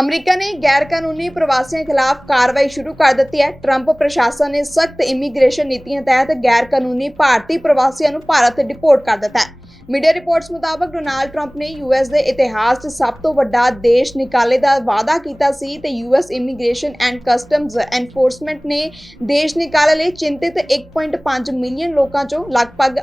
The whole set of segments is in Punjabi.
ਅਮਰੀਕਾ ਨੇ ਗੈਰ ਕਾਨੂੰਨੀ ਪ੍ਰਵਾਸੀਆਂ ਖਿਲਾਫ ਕਾਰਵਾਈ ਸ਼ੁਰੂ ਕਰ ਦਿੱਤੀ ਹੈ। ਟਰੰਪ ਪ੍ਰਸ਼ਾਸਨ ਨੇ ਸਖਤ ਇਮੀਗ੍ਰੇਸ਼ਨ ਨੀਤੀਆਂ ਤਹਿਤ ਗੈਰ ਕਾਨੂੰਨੀ ਭਾਰਤੀ ਪ੍ਰਵਾਸੀਆਂ ਨੂੰ ਭਾਰਤ ਡਿਪੋਰਟ ਕਰ ਦਿੱਤਾ ਹੈ। ਮੀਡੀਆ ਰਿਪੋਰਟਸ ਮੁਤਾਬਕ ਡੋਨਾਲਡ ਟਰੰਪ ਨੇ ਯੂਐਸ ਦੇ ਇਤਿਹਾਸ 'ਚ ਸਭ ਤੋਂ ਵੱਡਾ ਦੇਸ਼ ਨਿਕਾਲੇ ਦਾ ਵਾਅਦਾ ਕੀਤਾ ਸੀ ਤੇ US immigration and customs enforcement ਨੇ ਦੇਸ਼ ਨਿਕਾਲੇ ਲਈ ਚਿੰਤਿਤ 1.5 ਮਿਲੀਅਨ ਲੋਕਾਂ 'ਚੋਂ ਲਗਭਗ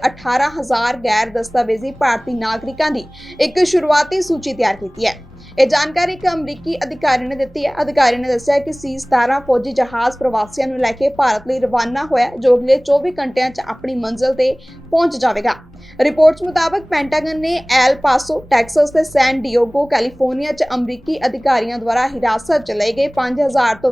18000 ਗੈਰ ਦਸਤਾਵੇਜ਼ੀ ਭਾਰਤੀ ਨਾਗਰਿਕਾਂ ਦੀ ਇੱਕ ਸ਼ੁਰੂਆਤੀ ਸੂਚੀ ਤਿਆਰ ਕੀਤੀ ਹੈ। ਇਹ ਜਾਣਕਾਰੀ ਇੱਕ ਅਮਰੀਕੀ ਅਧਿਕਾਰੀ ਨੇ ਦਿੱਤੀ ਹੈ। ਅਧਿਕਾਰੀ ਨੇ ਦੱਸਿਆ ਕਿ ਸੀ-17 ਫੌਜੀ ਜਹਾਜ਼ ਪ੍ਰਵਾਸੀਆਂ ਨੂੰ ਲੈ ਕੇ ਭਾਰਤ ਲਈ ਰਵਾਨਾ ਹੋਇਆ, ਜੋ ਅਗਲੇ 24 ਘੰਟਿਆਂ 'ਚ ਆਪਣੀ ਮੰਜ਼ਿਲ ਤੇ ਪਹੁੰਚ ਜਾਵੇਗਾ। ਰਿਪੋਰਟਸ ਮੁਤਾਬਕ ਪੈਂਟਾਗਨ ਨੇ ਐਲ ਪਾਸੋ, ਟੈਕਸਸ ਤੇ ਸੈਨ ਡਿਏਗੋ ਕੈਲੀਫੋਰਨੀਆ 'ਚ ਅਮਰੀਕੀ ਅਧਿਕਾਰੀਆਂ ਦੁਆਰਾ ਹਿਰਾਸਤ 'ਚ ਲਏ ਗਏ 5000 ਤੋਂ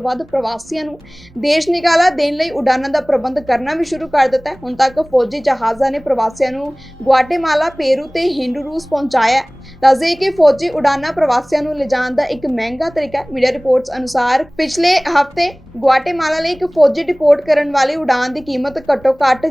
ਵੱਧ ਪ੍ਰਵਾਸੀਆਂ ਨੂੰ ਦੇਸ਼ ਨਿਕਾਲਾ ਦੇਣ ਲਈ ਉਡਾਨਾਂ ਦਾ ਪ੍ਰਬੰਧ ਕਰਨਾ ਵੀ ਸ਼ੁਰੂ ਕਰ ਦਿੱਤਾ ਹੈ। ਹੁਣ ਤੱਕ ਫੌਜੀ ਜਹਾਜ਼ਾਂ ਨੇ ਪ੍ਰਵਾਸੀਆਂ ਨੂੰ ਗੁਆਟੇਮਾਲਾ ਪੇਰੂ ਤੇ ਹਿੰਦੂਰੂਸ ਪਹੁੰਚਾਇਆ ਦੱਸਦੇ ਕਿ ਫੌਜੀ ਉਡਾਨਾਂ ਪ੍ਰਵਾਸੀਆਂ ਨੂੰ ਲਿਜਾਣ ਦਾ ਇੱਕ ਮਹਿੰਗਾ ਤਰੀਕਾ ਹੈ। ਮੀਡੀਆ ਰਿਪੋਰਟਸ ਅਨੁਸਾਰ ਪਿਛਲੇ ਹਫ਼ਤੇ ਗੁਆਟੇਮਾਲਾ ਲਈ ਇੱਕ ਫੌਜੀ ਡਿਪੋਰਟ ਕਰਨ ਵਾਲੀ ਉਡਾਨ ਦੀ ਕੀਮਤ ਘੱਟੋ-ਘੱਟ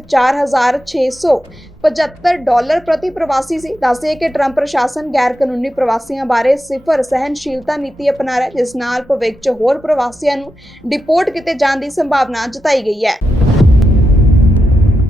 4675 ਡਾਲਰ ਪ੍ਰਤੀ ਪ੍ਰਵਾਸੀ ਸੀ। ਦੱਸਦੇ ਕਿ ਟਰੰਪ ਪ੍ਰਸ਼ਾਸਨ ਗੈਰ ਕਾਨੂੰਨੀ ਪ੍ਰਵਾਸੀਆਂ ਬਾਰੇ ਸਿਫਰ ਸਹਿਨਸ਼ੀਲਤਾ ਨੀਤੀ ਅਪਣਾ ਰਿਹਾ ਜਿਸ ਨਾਲ ਭਵਿੱਖ 'ਚ ਹੋਰ ਪ੍ਰਵਾਸੀਆਂ ਨੂੰ ਡਿਪੋਰਟ ਕੀਤੇ ਜਾਣ ਦੀ ਸੰਭਾਵਨਾ ਜਤਾਈ ਗਈ ਹੈ।